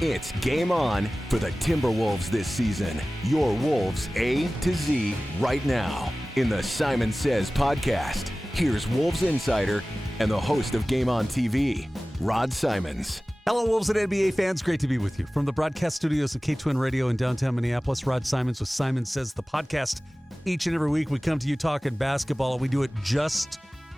It's game on for the Timberwolves this season. Your Wolves A to Z right now in the Simons Says podcast. Here's Wolves Insider and the host of Game On TV, Rod Simons. Hello, Wolves and NBA fans. Great to be with you. From the broadcast studios of K Twin Radio in downtown Minneapolis, Rod Simons with Simons Says the podcast. Each and every week, we come to you talking basketball, and we do it just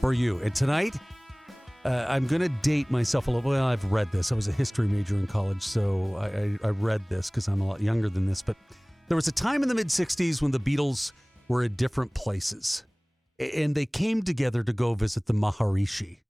for you. And tonight, uh, I'm going to date myself a little. Well, I've read this. I was a history major in college, so I, I, I read this because I'm a lot younger than this. But there was a time in the mid 60s when the Beatles were at different places, and they came together to go visit the Maharishi.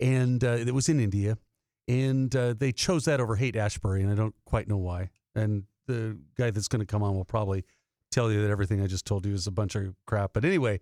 And uh, it was in India. And uh, they chose that over Haight Ashbury, and I don't quite know why. And the guy that's going to come on will probably tell you that everything I just told you is a bunch of crap. But anyway,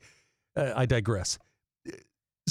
uh, I digress.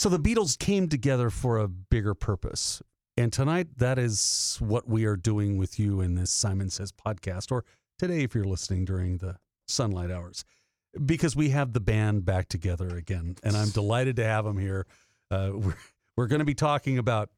So the Beatles came together for a bigger purpose. And tonight, that is what we are doing with you in this Simons Says podcast, or today if you're listening during the sunlight hours, because we have the band back together again. And I'm delighted to have them here. Uh, we're we're going to be talking about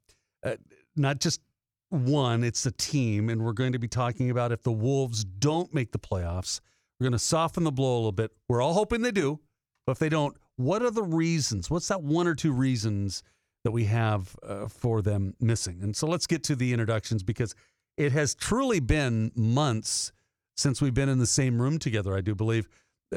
uh, not just one, it's a team. And we're going to be talking about if the Wolves don't make the playoffs, we're going to soften the blow a little bit. We're all hoping they do. But if they don't, what are the reasons? What's that one or two reasons that we have uh, for them missing? And so let's get to the introductions because it has truly been months since we've been in the same room together, I do believe.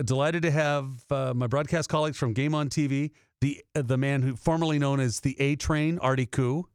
Delighted to have uh, my broadcast colleagues from Game On TV, the uh, the man who formerly known as the A Train, Artie Koo,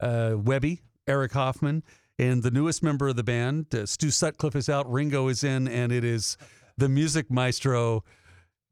uh, Webby, Eric Hoffman, and the newest member of the band, uh, Stu Sutcliffe is out, Ringo is in, and it is the music maestro,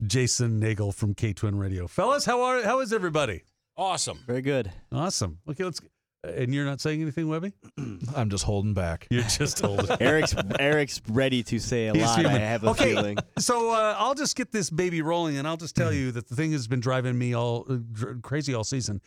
Jason Nagel from K Twin Radio. Fellas, how are how is everybody? Awesome. Very good. Awesome. Okay, let's. And you're not saying anything, Webby? I'm just holding back. You're just holding. Eric's Eric's ready to say a He's lot. I have a okay, feeling. so uh, I'll just get this baby rolling, and I'll just tell you that the thing that's been driving me all uh, dr- crazy all season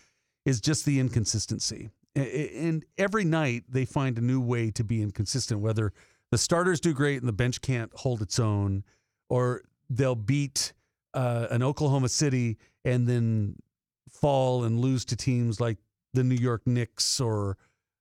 is just the inconsistency. A- a- And every night they find a new way to be inconsistent. Whether the starters do great and the bench can't hold its own, or they'll beat uh, an Oklahoma City and then fall and lose to teams like the New York Knicks or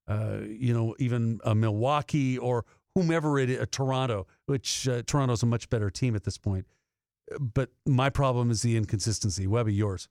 uh, you know even a Milwaukee or whomever it is, uh, Toronto, which uh, Toronto's a much better team at this point. But my problem is the inconsistency. Webby, yours.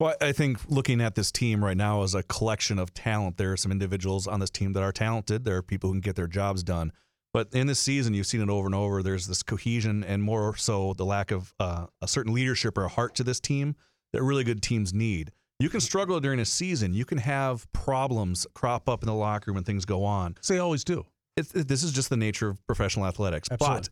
Well, I think looking at this team right now as a collection of talent, there are some individuals on this team that are talented. There are people who can get their jobs done. But in this season, you've seen it over and over. There's this cohesion and more so the lack of uh, a certain leadership or a heart to this team that really good teams need. You can struggle during a season. You can have problems crop up in the locker room when things go on. So they always do. It's, this is just the nature of professional athletics. Absolutely.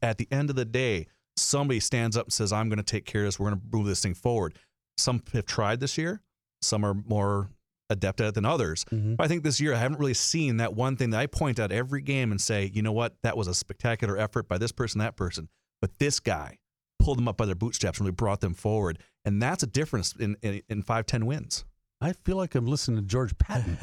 But at the end of the day, somebody stands up and says, I'm going to take care of this. We're going to move this thing forward. Some have tried this year, some are more adept at it than others. Mm-hmm. But I think this year I haven't really seen that one thing that I point out every game and say, you know what, that was a spectacular effort by this person, that person. But this guy pulled them up by their bootstraps and really brought them forward. And that's a difference in, in, in five, 10 wins. I feel like I'm listening to George Patton.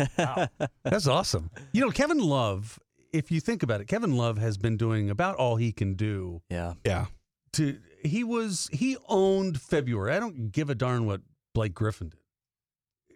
Wow. That's awesome. You know, Kevin Love, if you think about it, Kevin Love has been doing about all he can do Yeah. Yeah. to he was he owned February. I don't give a darn what Blake Griffin did.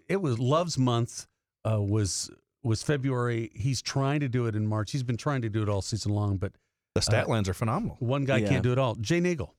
It was Love's month uh, was was February. He's trying to do it in March. He's been trying to do it all season long, but The stat lines are phenomenal. one guy Yeah. can't do it all. Jay Nagel.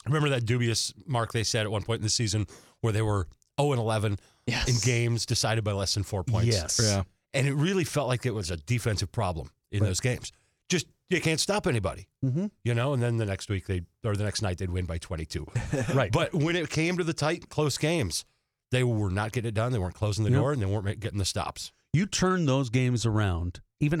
Remember that dubious mark they said at one point in the season where they were 0 and 11 Yes. in games decided by less than four points. Yes. Yeah. And it really felt like it was a defensive problem in those games. Just you can't stop anybody, Mm-hmm. you know. And then the next week they or the next night they'd win by 22. Right. but when it came to the tight, close games, they were not getting it done. They weren't closing the Yep. door, and they weren't getting the stops. you turn those games around, even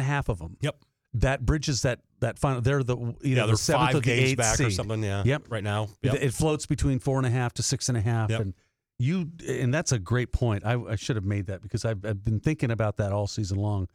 half of them. Yep. That bridges that that final. They're the you Yeah, the they're seventh five or the games eighth back or something. Yeah. Yep. Right now. It- Yep. It floats between four and a half to six and a half, Yep. and you and that's a great point. I, I should have made that because I've, I've been thinking about that all season long.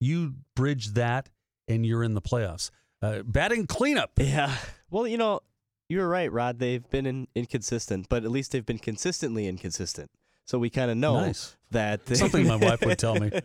You bridge that, and you're in the playoffs. Uh, batting cleanup. Yeah. Well, you know, you were right, Rod. They've been in, inconsistent, but at least they've been consistently inconsistent. So we kind of know Nice. that Something my wife would tell me.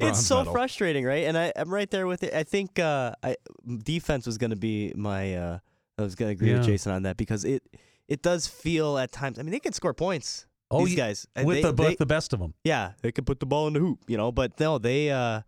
It's so medal. frustrating, right? And I, I'm right there with it. I think uh, I, defense was going to be my. Uh, I was going to agree Yeah. with Jason on that because it it does feel at times. I mean, they can score points. Oh, these guys with they- the, they- with the best of them. yeah, they could put the ball in the hoop, you know. But no, they uh,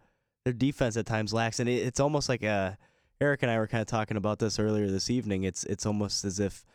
their defense at times lacks, and it, it's almost like a. Eric and I were kind of talking about this earlier this evening. It's it's almost as if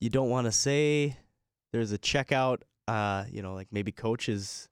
you don't want to say there's a checkout. Uh, you know, like maybe coaches.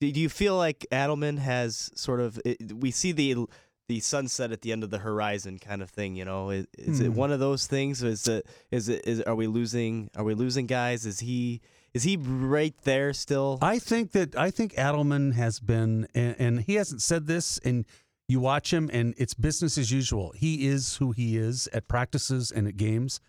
Do do you feel like Adelman has sort of? It, we see the the sunset at the end of the horizon kind of thing. You know, is, is it Hmm. one of those things? Is it is it is are we losing? Are we losing guys? Is he is he right there still? I think that I think Adelman has been, and, and he hasn't said this, and you watch him, and it's business as usual. He is who he is at practices and at games,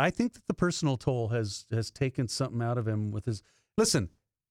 I think that the personal toll has has taken something out of him with his. Listen,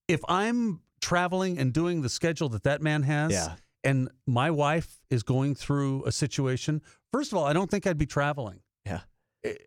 if I'm traveling and doing the schedule that that man has, Yeah. and my wife is going through a situation, first of all, I don't think I'd be traveling, yeah.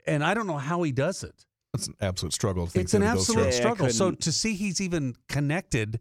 and I don't know how he does it. It's an absolute struggle. To think It's an that he goes absolute through. Yeah, struggle. So to see he's even connected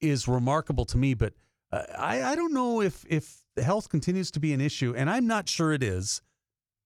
is remarkable to me. But uh, I, I don't know if if health continues to be an issue, and I'm not sure it is.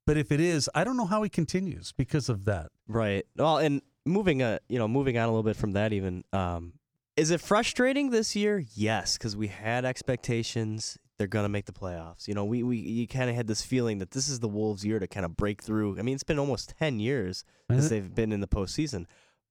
But if it is, I don't know how he continues because of that. Right. Well, and moving uh, you know, moving on a little bit from that, even, um, is it frustrating this year? Yes, because we had expectations. They're gonna make the playoffs. You know, we we you kind of had this feeling that this is the Wolves' year to kind of break through. I mean, it's been almost ten years since they've been in the postseason.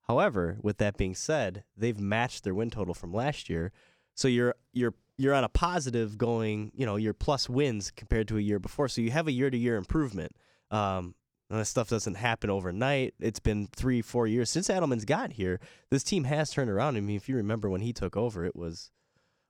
However, with that being said, they've matched their win total from last year. So you're you're you're on a positive going. You know, your plus wins compared to a year before. So you have a year to year improvement. Um, and this stuff doesn't happen overnight. It's been three, four years since Adelman's got here. This team has turned around. I mean, if you remember when he took over, it was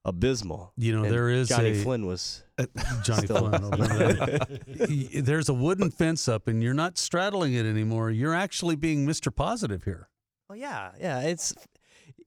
abysmal. You know, And there is Johnny a Flynn was Johnny still- Flynn. There's a wooden fence up, and you're not straddling it anymore. You're actually being Mr. Positive here. Oh yeah, yeah. It's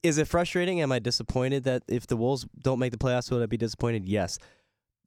is it frustrating? Am I disappointed that if the Wolves don't make the playoffs, would I be disappointed? Yes.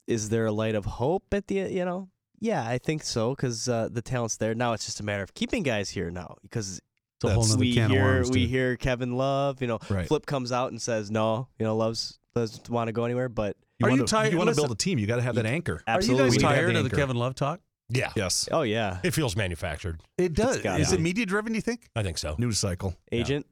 Is there a light of hope at the you know? Yeah, I think so because uh, the talent's there. Now it's just a matter of keeping guys here now because It's a whole we can hear of worms. we hear Kevin Love. You know, Right. Flip comes out and says no. You know, Love's doesn't want to go anywhere. But You Are you to, tired- You want to build a team. You got to have that anchor. absolutely, Are you guys need that tired of the. Kevin Love talk? Yeah. Yes. oh yeah, It feels manufactured. It does. Is be. it media driven? Do you think? I think so. News cycle. agent,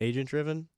agent driven.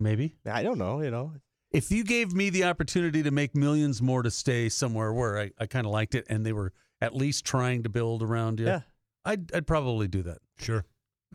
Maybe. I don't know. You know, If you gave me the opportunity to make millions more to stay somewhere where I, I kind of liked it and they were at least trying to build around you, Yeah. I'd, I'd probably do that. Sure.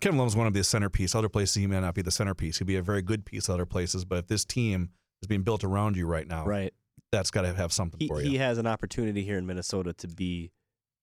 Kevin Love's one of the centerpiece. Other places he may not be the centerpiece. He'd be a very good piece other places. But if this team is being built around you right now, right. that's got to have something He for you. he has an opportunity here in Minnesota to be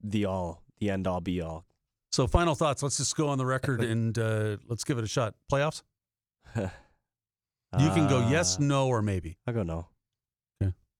the all, the end all, be all. So, final thoughts. Let's just go on the record and uh, let's give it a shot. Playoffs? You can go yes, Uh, no, or maybe. I'll go no.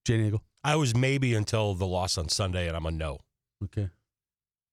Jay Nagel. I was maybe until the loss on Sunday, and I'm a no. Okay.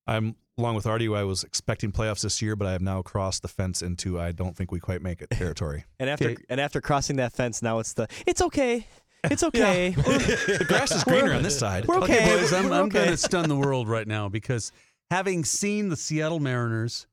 I'm along with Artie. I was expecting playoffs this year, but I have now crossed the fence into I don't think we quite make it territory. And after Okay. and after crossing that fence, now it's the it's okay, it's okay. the grass is greener on this side. We're okay. Okay, boys, I'm, We're I'm okay. going to stun the world right now because having seen the Seattle Mariners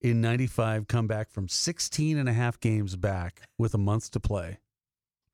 in 95 come back from 16 and a half games back with a month to play,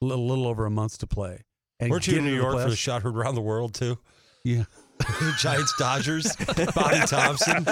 a little, little over a month to play. And Weren't you in New York for the shot heard around the world too? Yeah. the Giants, Dodgers, Bobby Thomson.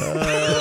My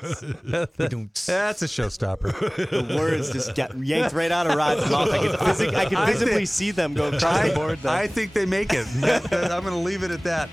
God. That's a showstopper. the words just got yanked right out of Rod's mouth. I can, physic- I can I visibly think- see them go across the board. Then. I think they make it. That- that- I'm going to leave it at that.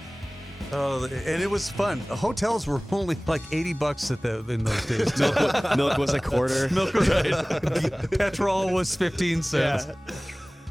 Oh, and it was fun. Hotels were only like 80 bucks at the in those days. milk, milk was a quarter. Milk was Petrol was 15 cents.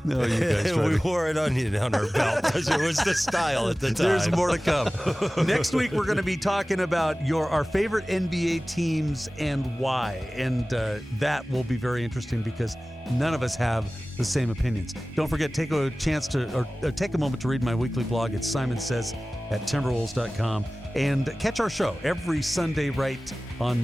No, you guys. We wore an onion on our belt because it was the style at the time. There's more to come. Next week we're going to be talking about your our favorite NBA teams and why, and uh, that will be very interesting because none of us have the same opinions. Don't forget, take a chance to or, or take a moment to read my weekly blog at Simons Says at Timberwolves.com and catch our show every Sunday right on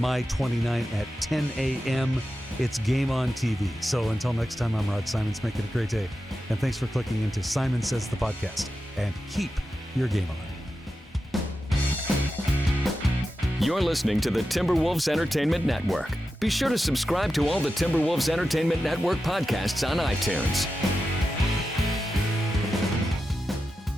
my 29 at 10 a.m. It's Game On TV. So until next time, I'm Rod Simons. Make it a great day. And thanks for clicking into Simons Says the podcast. And keep your game on. You're listening to the Timberwolves Entertainment Network. Be sure to subscribe to all the Timberwolves Entertainment Network podcasts on iTunes.